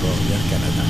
bord d'Air Canada.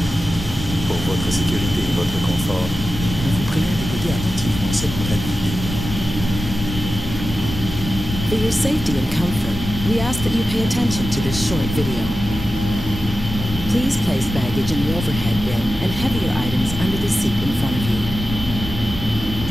Pour votre sécurité et votre confort, nous vous prions d'écouter attentivement cette vidéo. For your safety and comfort, we ask that you pay attention to this short video. Please place baggage in the overhead bin and heavier items under the seat in front of you.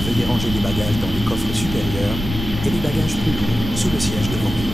Veuillez ranger les bagages dans les coffres supérieurs et les bagages plus lourds sous le siège devant vous.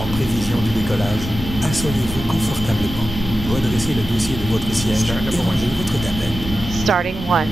En prévision du décollage, asseyez-vous confortablement, redressez le dossier de votre siège et rangez votre tablette. Starting one.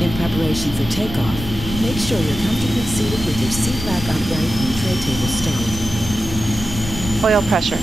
In preparation for takeoff, make sure you're comfortably seated with your seat back upright and tray table stowed. Oil pressure.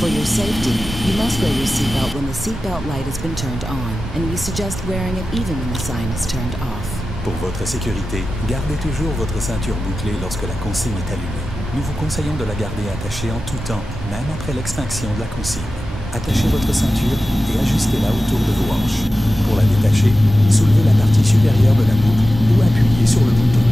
For your safety, you must wear your seatbelt when the seatbelt light has been turned on, and we suggest wearing it even when the sign is turned off. Pour votre sécurité, gardez toujours votre ceinture bouclée lorsque la consigne est allumée. Nous vous conseillons de la garder attachée en tout temps, même après l'extinction de la consigne. Attachez votre ceinture et ajustez-la autour de vos hanches. Pour la détacher, soulevez la partie supérieure de la boucle ou appuyez sur le bouton.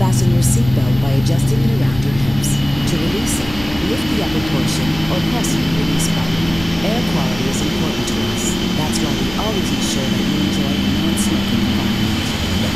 Fasten your seatbelt by adjusting it around your hips. To release it, lift the upper portion or press the release button. Air quality is important to us. That's why we always ensure that you enjoy.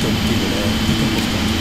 Qualité de l'air est importante.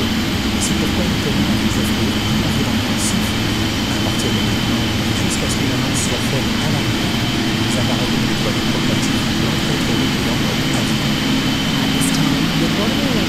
C'est pourquoi nous tenons à vous offrir un environnement. À partir de maintenant, jusqu'à ce que l'annonce faite à l'arrivée, les appareils de nettoyage portatifs doivent être réglés en mode avion. Portable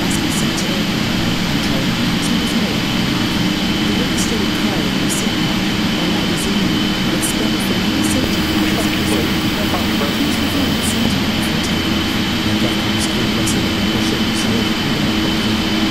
must be set to airplane mode until an announcement is made. The illustrated card in your seatbelt or magazine will explain for any safety purposes. Please refer to the center before takeoff. La carte illustrée placée dans la pochette du siège ou dans la porte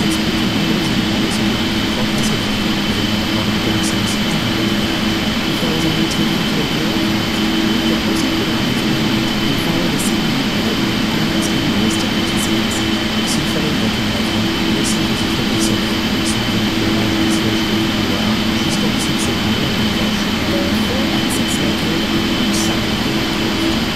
explique les nombreux éléments de sécurité propres à cette avion. Veuillez en prendre connaissance avant le décollage. If there is a need to evacuate the aircraft, read the personal belongings manual and follow the seatbelt guidelines announced in most emergency exits. S'il fallait évacuer l'avion, laissez vos effets personnels, suivez le décollage du siège de couloir jusqu'à l'issue de secours la plus proche. There are four exits located on each side of the aircraft.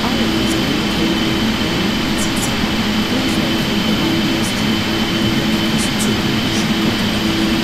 All of these are indicated in the main exit sign. Please locate the one nearest you. Il y a quatre issues de secours ici pour tout l'appareil.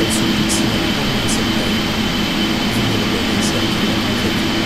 Elles sont toutes signalées par une seule taille. Veuillez regarder celle qui est la plus près de vous.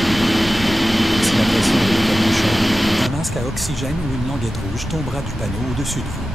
Si la pression de l'avion change, un masque à oxygène ou une languette rouge tombera du panneau au-dessus de vous.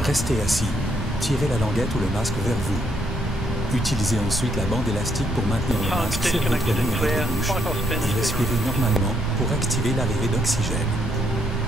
Restez assis. Tirez la languette ou le masque vers vous. Utilisez ensuite la bande élastique pour maintenir le masque sur votre bouche et respirez normalement pour activer l'arrivée d'oxygène.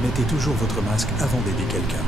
Mettez toujours votre masque avant d'aider quelqu'un.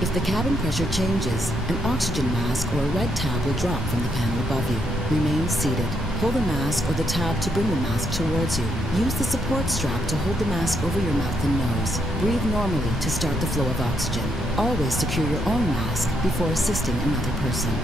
If the cabin pressure changes, an oxygen mask or a red tab will drop from the panel above you. Remain seated. Pull the mask or the tab to bring the mask towards you. Use the support strap to hold the mask over your mouth and nose. Breathe normally to start the flow of oxygen. Always secure your own mask before assisting another person.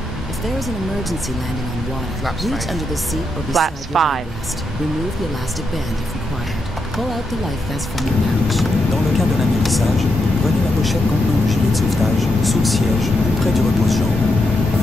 If there is an emergency landing on water, Flaps reach five. under the seat or beside Flaps your five. armrest. Remove the elastic band if required. Pull out the life vest from your pouch. Dans le cas d'un amérissage, prenez la pochette contenant le gilet de sauvetage sous le siège ou près du repose-jambe.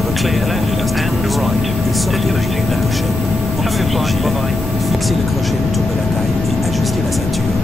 Retirez Clear la bande left élastique and au besoin right. et sortez le gilet de la pochette. Enfilez le gilet, fixez le crochet autour de la taille et ajustez la ceinture.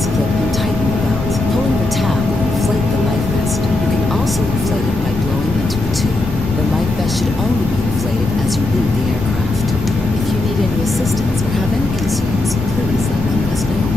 Fasten the clip and tighten the belt. Pulling the tab will inflate the life vest. You can also inflate it by blowing into the tube. The life vest should only be inflated as you leave the aircraft. If you need any assistance or have any concerns, please let one of us know.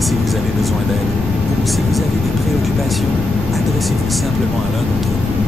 Si vous avez besoin d'aide ou si vous avez des préoccupations, adressez-vous simplement à l'un d'entre nous.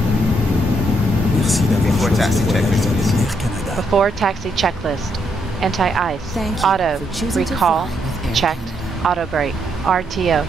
Merci d'avoir Before choisi taxi de voyager checklist. avec Air Canada. Before taxi checklist. Anti-ice. Thank Auto. for choosing to Recall. fly with Air Checked. Canada. Auto brake. RTO.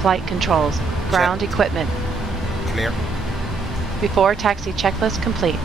Flight controls. Ground Checked. equipment. Clear. Before taxi checklist complete.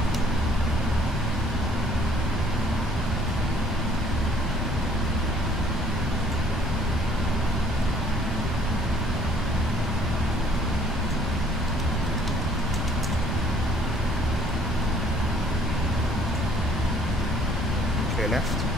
Clear left.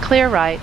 Clear right.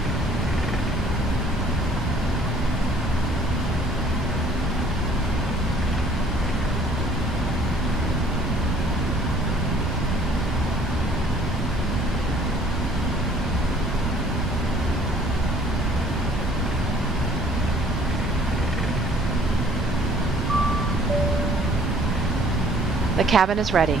Cabin is ready.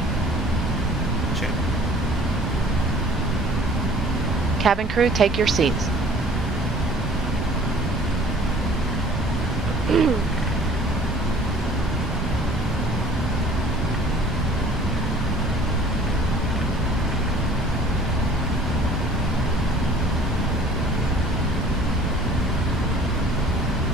Check. Cabin crew, take your seats.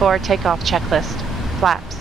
Before takeoff checklist. Flaps.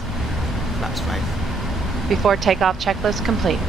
Flaps 5. Before takeoff checklist complete.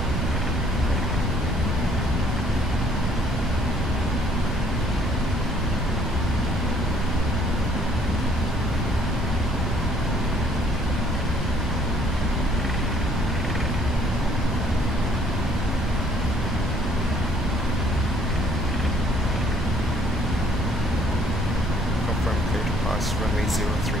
Confirm clear to pass runway 03.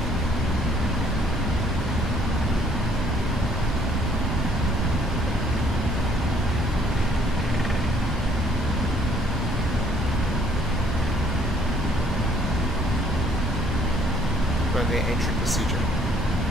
Runway entry procedure.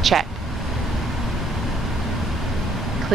Check.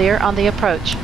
Clear on the approach.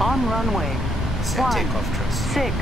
On runway. Set One. takeoff thrust. Six.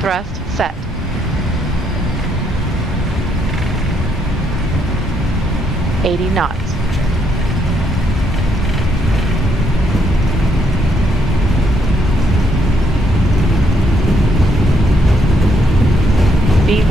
Thrust set. Eighty knots.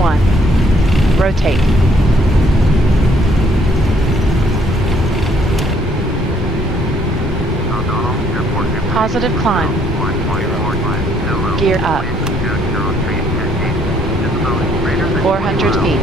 One. Rotate. Positive climb. Gear up. 400 feet.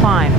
Climb.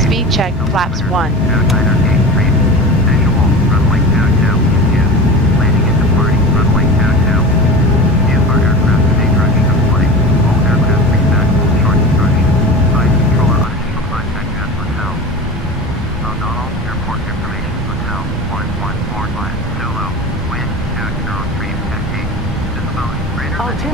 Speed check flaps 1.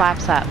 Flaps up.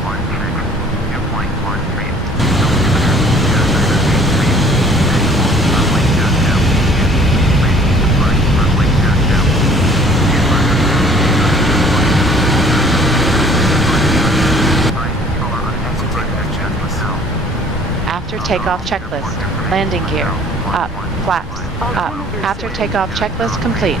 Takeoff checklist. Landing gear. Up. Flaps. Up. After takeoff checklist complete.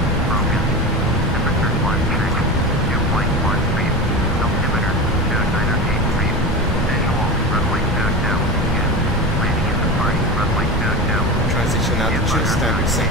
Transition altitude standard set.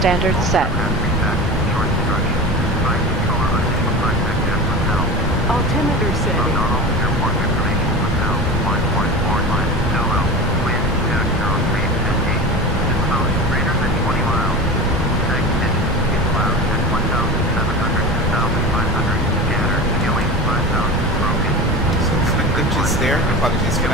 Standard set. Altimeter setting.